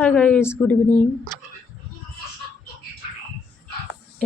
hi guys good evening.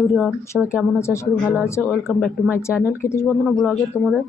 Everyone, সবাই কেমন আছে? করি ভালো আছে। Welcome back to my channel Kritish Bandhana ব্লগে তোমাদের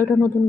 একটা নতুন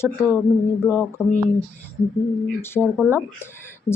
ছোট্ট মিনি ব্লগ আমি শেয়ার করলাম,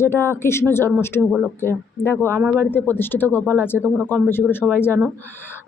যেটা কৃষ্ণ জন্মাষ্টমী উপলক্ষে। দেখো, আমার বাড়িতে প্রতিষ্ঠিত গোপাল আছে, তোমরা কম বেশি করে সবাই জানো।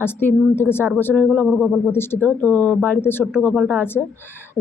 আজ তিন থেকে চার বছর হয়ে গেলো আমার গোপাল প্রতিষ্ঠিত। তো বাড়িতে ছোট্ট গোপালটা আছে,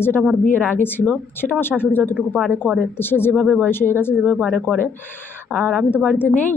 যেটা আমার বিয়ের আগে ছিল। সেটা আমার শাশুড়ি যতটুকু পারে করে। তো সে যেভাবে বয়স হয়ে গেছে, যেভাবে পারে করে। আর আমি তো বাড়িতে নেই।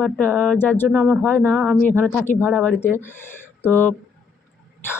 বাট যার জন্য আমার হয় না। আমি এখানে থাকি ভাড়া বাড়িতে। তো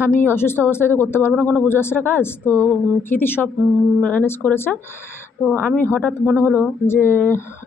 আমি অসুস্থ অবস্থায় তো করতে পারব না কোনো আসার কাজ। তো খিদি সব ম্যানেজ করেছে। তো আমি হঠাৎ মনে হলো যে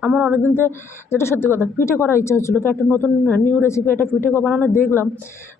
আমার অনেকদিন থেকে যেটা সত্যি কথা, পিঠে করার ইচ্ছা হচ্ছিল। তো একটা নতুন নিউ রেসিপি একটা পিঠে বানানো দেখলাম।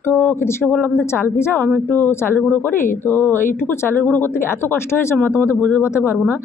তো খিদিসকে বললাম যে চাল ভিজাও, আমি একটু চালের গুঁড়ো করি। তো এইটুকু চালের গুঁড়ো করতে এত কষ্ট হয়েছে মা তোমাদের বোঝাতে পারব না।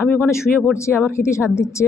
আমি ওখানে শুয়ে পড়ছি, আবার খিদিস হাত দিচ্ছে।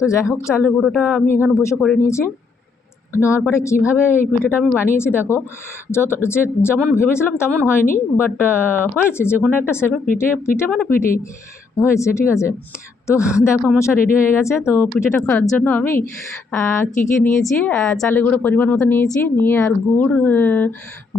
তো যাই হোক চালের গুঁড়োটা আমি এখানে বসে করে নিয়েছি। নেওয়ার পরে কীভাবে এই পিঠেটা আমি বানিয়েছি দেখো, যত যে যেমন ভেবেছিলাম তেমন হয়নি বাট হয়েছে। যে কোনো একটা সেপে পিঠে পিঠে মানে পিঠেই। হয়েছে, ঠিক আছে? তো দেখো আমার সব রেডি হয়ে গেছে, তো পিঠেটা করার জন্য আমি কী কী নিয়েছি? চালের গুঁড়ো পরিমাণ মতো নিয়েছি, নিয়ে আর গুড়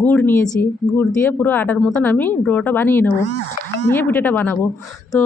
গুড় নিয়েছি। গুড় দিয়ে পুরো আটার মতন আমি ডোটা বানিয়ে নেব, নিয়ে পিঠেটা বানাবো। তো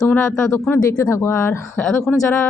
তোমরা ততক্ষণে দেখতে থাকো, আর এতক্ষণে যারা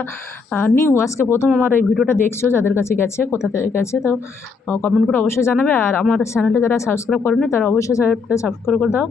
নিউ আজকে প্রথম আমার এই ভিডিওটা দেখছ, যাদের কাছে গেছে, কোথা থেকে গেছে, তো কমেন্ট করে অবশ্যই জানাবে। আর আমার চ্যানেলটা যারা সাবস্ক্রাইব করেনি, তারা অবশ্যই সাবস্ক্রাইব করে দাও।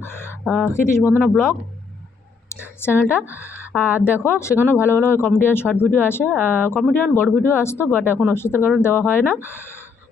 ক্ষিতীশ বন্দনা ব্লগ চ্যানেলটা আর দেখো, সেখানেও ভালো ভালো কমেডিয়ান শর্ট ভিডিও আসে। কমেডিয়ান বড় ভিডিও আসতো বাট এখন অসুস্থতার কারণে দেওয়া হয় না।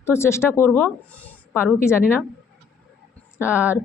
তো চেষ্টা করব, পারব কি জানি না। আর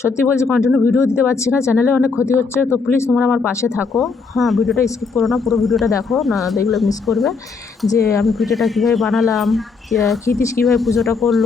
সত্যি বলছি কন্টিনিউ ভিডিও দিতে পারছি না। চ্যানেলে অনেক ক্ষতি হচ্ছে, তো প্লিজ তোমরা আমার পাশে থাকো। হ্যাঁ ভিডিওটা স্কিপ করো না, পুরো ভিডিওটা দেখো, না দেখলে মিস করবে। যে আমি পিঠেটা কীভাবে বানালাম খিতিস কীভাবে পুজোটা করল।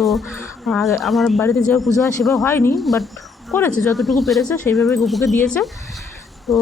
আর আমার বাড়িতে যেভাবে পুজো হয়, সেভাবে হয়নি বাট করেছে, যতটুকু পেরেছে সেইভাবে গুপুকে দিয়েছে। তো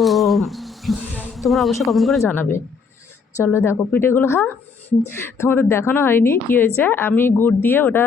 তোমরা অবশ্যই কমেন্ট করে জানাবে। চলো দেখো পিঠেগুলো হ্যাঁ তোমাদের দেখানো হয়নি, কী হয়েছে? আমি গুড় দিয়ে ওটা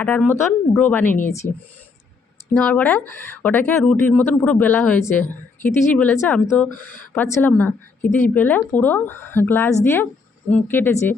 আটার মতন ডো বানিয়ে নিয়েছি। নেওয়ার পরে ওটাকে রুটির মতন পুরো বেলা হয়েছে। খিতিসি বেলেছে, আমি তো পাচ্ছিলাম না। খিতিশ বেলে পুরো গ্লাস দিয়ে কেটেছে।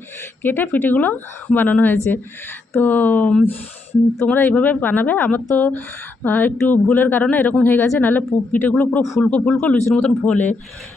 কেটে পিঠেগুলো বানানো হয়েছে। তো তোমরা এইভাবে বানাবে, আমার তো একটু ভুলের কারণে এরকম হয়ে গেছে, নাহলে পিঠেগুলো পুরো ফুলকো ফুলকো, লুচির মতন ফোলে,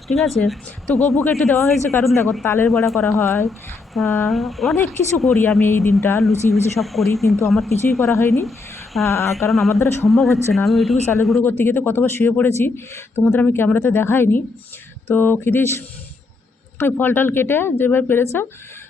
ঠিক আছে? তো গপু কেটে দেওয়া হয়েছে, কারণ দেখো, তালের বড়া করা হয় অনেক কিছু করি আমি এই দিনটা, লুচি ফুচি সব করি, কিন্তু আমার কিছুই করা হয়নি। কারণ আমার দ্বারা সম্ভব হচ্ছে না, আমি ওইটুকু চালে গুঁড়ো করতে গিয়ে তো কতবার শুয়ে পড়েছি, তোমাদের আমি ক্যামেরাতে দেখাইনি। তো, খিদিস ওই ফল টল কেটে যেভাবে পেরেছে,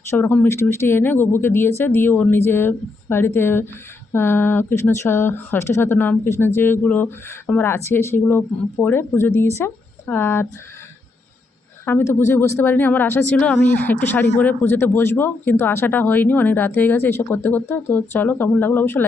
সব রকম মিষ্টি মিষ্টি এনে গবুকে দিয়েছে, দিয়ে ওর নিজে বাড়িতে কৃষ্ণ নাম কৃষ্ণের যেগুলো আমার আছে সেগুলো পড়ে পুজো দিয়েছে। আর আমি তো পুজোয় বসতে পারিনি, আমার আশা ছিল আমি একটু শাড়ি পরে পুজোতে বসবো, কিন্তু আশাটা হয়নি, অনেক রাত হয়ে গেছে এসব করতে করতে। তো চলো, কেমন লাগল অবশ্যই